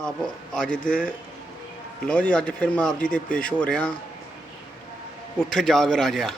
ਆਪ ਅੱਜ ਦੇ ਲਓ ਜੀ, ਅੱਜ ਫਿਰ ਮੈਂ ਆਪ ਜੀ ਦੇ ਪੇਸ਼ ਹੋ ਰਿਹਾ। ਉੱਠ ਜਾਗ ਰਾਜਾ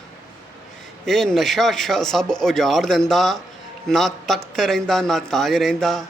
ਇਹ ਨਸ਼ਾ ਸ਼- ਸਭ ਉਜਾੜ ਦਿੰਦਾ, ਨਾ ਤਖਤ ਰਹਿੰਦਾ, ਨਾ ਤਾਜ ਰਹਿੰਦਾ।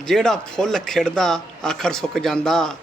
ਜਿਹੜਾ ਫੁੱਲ ਖਿੜਦਾ, ਆਖਰ ਸੁੱਕ ਜਾਂਦਾ।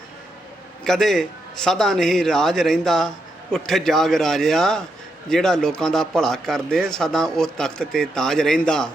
ਕਦੇ ਸਦਾ ਨਹੀਂ ਰਾਜ ਰਹਿੰਦਾ। ਉੱਠ ਜਾਗ ਰਾਜਾ ਜਿਹੜਾ ਲੋਕਾਂ ਦਾ ਭਲਾ ਕਰਦੇ, ਸਦਾ ਉਹ ਤਖਤ ਤੇ ਤਾਜ ਰਹਿੰਦਾ।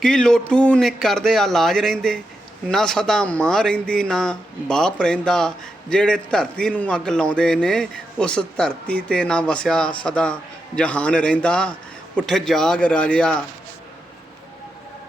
ਕੀ ਲੋਟੂ ਨੇ ਕਰਦੇ ਆ ਲਾਜ ਰਹਿੰਦੇ? ਨਾ ਸਦਾ ਮਾਂ ਰਹਿੰਦੀ, ਨਾ ਬਾਪ ਰਹਿੰਦਾ। ਜਿਹੜੇ ਧਰਤੀ ਨੂੰ ਅੱਗ ਲਾਉਂਦੇ ਨੇ, ਉਸ ਧਰਤੀ ਤੇ ਨਾ ਵਸਿਆ ਸਦਾ ਜਹਾਨ ਰਹਿੰਦਾ। ਉੱਠ ਜਾਗ ਰਾਜਿਆ।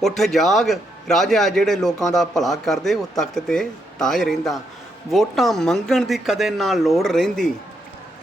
ਉੱਠ ਜਾਗ ਰਾਜਾ ਜਿਹੜੇ ਲੋਕਾਂ ਦਾ ਭਲਾ ਕਰਦੇ, ਉਹ ਤਖਤ ਤੇ ਤਾਜ ਰਹਿੰਦਾ। ਵੋਟਾਂ ਮੰਗਣ ਦੀ ਕਦੇ ਨਾ ਲੋੜ ਰਹਿੰਦੀ।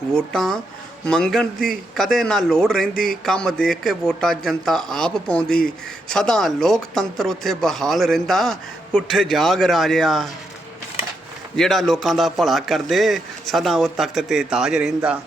ਵੋਟਾਂ ਮੰਗਣ ਦੀ ਕਦੇ ਨਾ ਲੋੜ ਰਹਿੰਦੀ, ਕੰਮ ਦੇਖ ਕੇ ਵੋਟਾਂ ਜਨਤਾ ਆਪ ਪਾਉਂਦੀ। ਸਦਾ ਲੋਕਤੰਤਰ ਉੱਥੇ ਬਹਾਲ ਰਹਿੰਦਾ ਉੱਠ ਜਾਗ ਰਾਜਿਆ। ਜਿਹੜਾ ਲੋਕਾਂ ਦਾ ਭਲਾ ਕਰਦੇ, ਸਦਾ ਉਹ ਤਖਤ ਤੇ ਤਾਜ ਰਹਿੰਦਾ।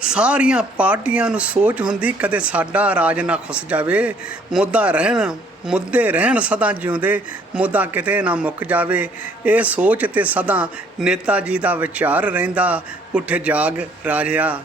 ਸਾਰੀਆਂ ਪਾਰਟੀਆਂ ਨੂੰ ਸੋਚ ਹੁੰਦੀ ਕਦੇ ਸਾਡਾ ਰਾਜ ਨਾ ਖੁੱਸ ਜਾਵੇ, ਮੁੱਦਾ ਰਹਿਣ ਮੁੱਦੇ ਰਹਿਣ ਸਦਾ ਜਿਉਂਦੇ, ਮੁੱਦਾ ਕਿਤੇ ਨਾ ਮੁੱਕ ਜਾਵੇ। ਇਹ ਸੋਚ ਤੇ ਸਦਾ ਨੇਤਾ ਜੀ ਦਾ ਵਿਚਾਰ ਰਹਿੰਦਾ, ਉੱਠ ਜਾਗ ਰਾਜਿਆ।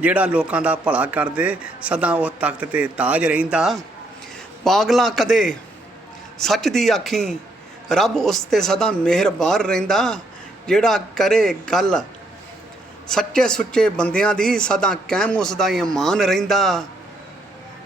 ਜਿਹੜਾ ਲੋਕਾਂ ਦਾ ਭਲਾ ਕਰਦੇ, ਸਦਾ ਉਹ ਤਖਤ ਤੇ ਤਾਜ ਰਹਿੰਦਾ। ਪਾਗਲਾ ਕਦੇ ਸੱਚ ਦੀ ਆਖੀ, ਰੱਬ ਉਸ ਤੇ ਸਦਾ ਮਿਹਰਬਾਨ ਰਹਿੰਦਾ। ਜਿਹੜਾ ਕਰੇ ਗੱਲ ਸੱਚੇ ਸੁੱਚੇ ਬੰਦਿਆਂ ਦੀ, ਸਦਾ ਕਾਇਮ ਉਸ ਦਾ ਇਮਾਨ ਰਹਿੰਦਾ।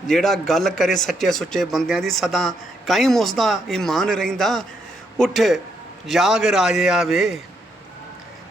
ਜਿਹੜਾ ਗੱਲ ਕਰੇ ਸੱਚੇ ਸੁੱਚੇ ਬੰਦਿਆਂ ਦੀ, ਸਦਾ ਕਾਇਮ ਉਸ ਦਾ ਇਮਾਨ ਰਹਿੰਦਾ। ਉੱਠ ਜਾਗ ਰਾਜਿਆ ਵੇ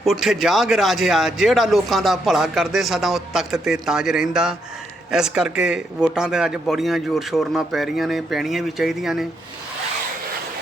ਉੱਠ ਜਾਗ ਰਾਜਿਆ ਜਿਹੜਾ ਲੋਕਾਂ ਦਾ ਭਲਾ ਕਰਦੇ, ਸਦਾ ਉਹ ਤਖਤ ਤੇ ਤਾਜ ਰਹਿੰਦਾ। ਇਸ ਕਰਕੇ ਵੋਟਾਂ ਤੇ ਅੱਜ ਬੜੀਆਂ ਜ਼ੋਰ ਸ਼ੋਰ ਨਾਲ ਪੈ ਰਹੀਆਂ ਨੇ, ਪੈਣੀਆਂ ਵੀ ਚਾਹੀਦੀਆਂ ਨੇ।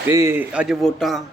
ਤੇ ਅੱਜ ਵੋਟਾਂ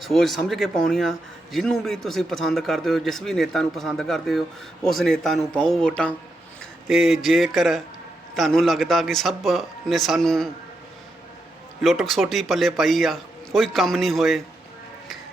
ਸੋਚ ਸਮਝ ਕੇ ਪਾਉਣੀਆਂ ਜਿਹਨੂੰ ਵੀ ਤੁਸੀਂ ਪਸੰਦ ਕਰਦੇ ਹੋ, ਜਿਸ ਵੀ ਨੇਤਾ ਨੂੰ ਪਸੰਦ ਕਰਦੇ ਹੋ, ਉਸ ਨੇਤਾ ਨੂੰ ਪਾਓ ਵੋਟਾਂ। ਤੇ ਜੇਕਰ ਤੁਹਾਨੂੰ ਲੱਗਦਾ ਕਿ ਸਭ ਨੇ ਸਾਨੂੰ ਲੁੱਟ ਖਸੋਟੀ ਪੱਲੇ ਪਾਈ ਆ, ਕੋਈ ਕੰਮ ਨਹੀਂ ਹੋਏ।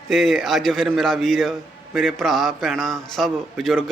ਤੇ ਅੱਜ ਫਿਰ ਮੇਰਾ ਵੀਰ, ਮੇਰੇ ਭਰਾ, ਭੈਣਾ, ਸਭ ਬਜ਼ੁਰਗ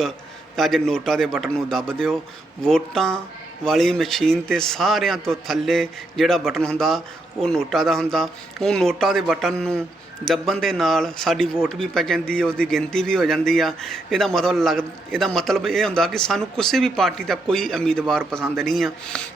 ਅੱਜ ਨੋਟਾਂ ਦੇ ਬਟਨ ਨੂੰ ਦੱਬ ਦਿਓ। ਵੋਟਾਂ ਵਾਲੀ ਮਸ਼ੀਨ ਤੇ ਸਾਰਿਆਂ ਤੋਂ ਥੱਲੇ ਜਿਹੜਾ ਬਟਨ ਹੁੰਦਾ, ਉਹ ਨੋਟਾਂ ਦਾ ਹੁੰਦਾ। ਉਹ ਨੋਟਾਂ ਦੇ ਬਟਨ ਨੂੰ ਦੱਬਣ ਦੇ ਨਾਲ ਸਾਡੀ ਵੋਟ ਵੀ ਪੈ ਜਾਂਦੀ ਹੈ ਉਹਦੀ ਗਿਣਤੀ ਵੀ ਹੋ ਜਾਂਦੀ ਆ। ਇਹਦਾ ਮਤਲਬ ਲੱਗ, ਇਹਦਾ ਮਤਲਬ ਇਹ ਹੁੰਦਾ ਕਿ ਸਾਨੂੰ ਕਿਸੇ ਵੀ ਪਾਰਟੀ ਦਾ ਕੋਈ ਉਮੀਦਵਾਰ ਪਸੰਦ ਨਹੀਂ ਆ।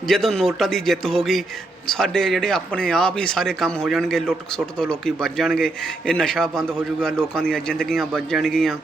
ਜਦੋਂ ਨੋਟਾਂ ਦੀ ਜਿੱਤ ਹੋ ਗਈ, ਸਾਡੇ ਜਿਹੜੇ ਆਪਣੇ ਆਪ ਹੀ ਸਾਰੇ ਕੰਮ ਹੋ ਜਾਣਗੇ ਲੁੱਟ ਖਸੁੱਟ ਤੋਂ ਲੋਕੀ ਬਚ ਜਾਣਗੇ, ਇਹ ਨਸ਼ਾ ਬੰਦ ਹੋ ਜਾਊਗਾ, ਲੋਕਾਂ ਦੀਆਂ ਜ਼ਿੰਦਗੀਆਂ ਬਚ ਜਾਣਗੀਆਂ।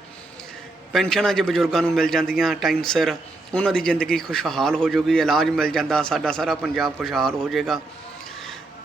ਪੈਨਸ਼ਨਾਂ ਜੇ ਬਜ਼ੁਰਗਾਂ ਨੂੰ ਮਿਲ ਜਾਂਦੀਆਂ ਟਾਈਮ ਸਿਰ, ਉਹਨਾਂ ਦੀ ਜ਼ਿੰਦਗੀ ਖੁਸ਼ਹਾਲ ਹੋ ਜਾਊਗੀ, ਇਲਾਜ ਮਿਲ ਜਾਂਦਾ, ਸਾਡਾ ਸਾਰਾ ਪੰਜਾਬ ਖੁਸ਼ਹਾਲ ਹੋ ਜਾਏਗਾ।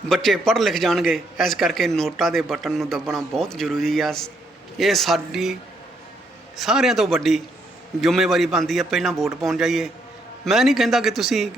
ਬੱਚੇ ਪੜ੍ਹ ਲਿਖ ਜਾਣਗੇ, ਇਸ ਕਰਕੇ ਨੋਟਾਂ ਦੇ ਬਟਨ ਨੂੰ ਦੱਬਣਾ ਬਹੁਤ ਜ਼ਰੂਰੀ ਆ। ਇਹ ਸਾਡੀ, ਸਾਰਿਆਂ ਤੋਂ ਵੱਡੀ ਜ਼ਿੰਮੇਵਾਰੀ ਬਣਦੀ ਆ, ਪਹਿਲਾਂ ਵੋਟ ਪਾਉਣ ਜਾਈਏ। ਮੈਂ ਨਹੀਂ ਕਹਿੰਦਾ ਕਿ ਤੁਸੀਂ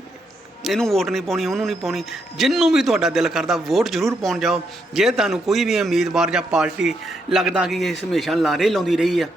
ਇਹਨੂੰ ਵੋਟ ਨਹੀਂ ਪਾਉਣੀ, ਉਹਨੂੰ ਨਹੀਂ ਪਾਉਣੀ, ਜਿੰਨੂੰ ਵੀ ਤੁਹਾਡਾ ਦਿਲ ਕਰਦਾ, ਵੋਟ ਜ਼ਰੂਰ ਪਾਉਣ ਜਾਓ। ਜੇ ਤੁਹਾਨੂੰ ਕੋਈ ਵੀ ਉਮੀਦਵਾਰ ਜਾਂ ਪਾਰਟੀ ਲੱਗਦਾ ਕਿ ਇਹ ਹਮੇਸ਼ਾ ਲਾਰੇ ਲਾਉਂਦੀ ਰਹੀ ਆ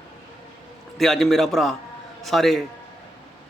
ਅਤੇ ਅੱਜ ਮੇਰਾ ਭਰਾ, ਸਾਰੇ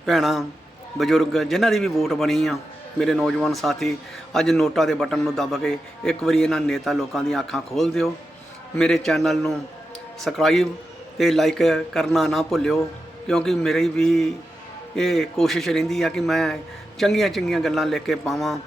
ਭੈਣਾਂ, ਬਜ਼ੁਰਗ ਜਿਨ੍ਹਾਂ ਦੀ ਵੀ ਵੋਟ ਬਣੀ ਆ, ਮੇਰੇ ਨੌਜਵਾਨ ਸਾਥੀ, ਅੱਜ ਨੋਟਾਂ ਦੇ ਬਟਨ ਨੂੰ ਦੱਬ ਕੇ ਇੱਕ ਵਾਰੀ ਇਹਨਾਂ ਨੇਤਾ ਲੋਕਾਂ ਦੀਆਂ ਅੱਖਾਂ ਖੋਲ ਦਿਓ। ਮੇਰੇ ਚੈਨਲ ਨੂੰ ਸਬਸਕ੍ਰਾਈਬ ਤੇ ਲਾਈਕ ਕਰਨਾ ਨਾ ਭੁੱਲਿਓ, ਕਿਉਂਕਿ ਮੇਰੀ ਵੀ ਇਹ ਕੋਸ਼ਿਸ਼ ਰਹਿੰਦੀ ਆ ਕਿ ਮੈਂ ਚੰਗੀਆਂ ਚੰਗੀਆਂ ਗੱਲਾਂ ਲੈ ਕੇ ਪਾਵਾਂ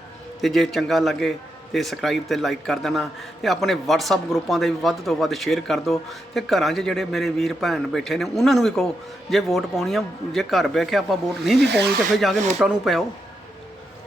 ਤੇ ਜੇ ਚੰਗਾ ਲੱਗੇ ਤੇ ਸਬਸਕ੍ਰਾਈਬ ਤੇ ਲਾਈਕ ਕਰ ਦੇਣਾ ਤੇ ਆਪਣੇ WhatsApp ਗਰੁੱਪਾਂ ਦੇ ਵੀ ਵੱਧ ਤੋਂ ਵੱਧ ਸ਼ੇਅਰ ਕਰ ਦਿਓ ਤੇ ਘਰਾਂ 'ਚ ਜਿਹੜੇ ਮੇਰੇ ਵੀਰ ਭੈਣ ਬੈਠੇ ਨੇ, ਉਹਨਾਂ ਨੂੰ ਵੀ ਕਹੋ, ਜੇ ਵੋਟ ਪਾਉਣੀ ਆ, ਜੇ ਘਰ ਬਹਿ ਕੇ ਆਪਾਂ ਵੋਟ ਨਹੀਂ ਵੀ ਪਾਉਣੀ ਤੇ ਫਿਰ ਜਾ ਕੇ ਨੋਟਾਂ ਨੂੰ ਪਾਓ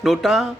ਨੋਟਾਂ,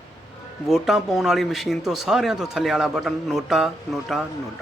ਵੋਟਾਂ ਪਾਉਣ ਵਾਲੀ ਮਸ਼ੀਨ ਤੋਂ ਸਾਰਿਆਂ ਤੋਂ ਥੱਲੇ ਵਾਲਾ ਬਟਨ, ਨੋਟਾ ਨੋਟਾ ਨੋਟਾ।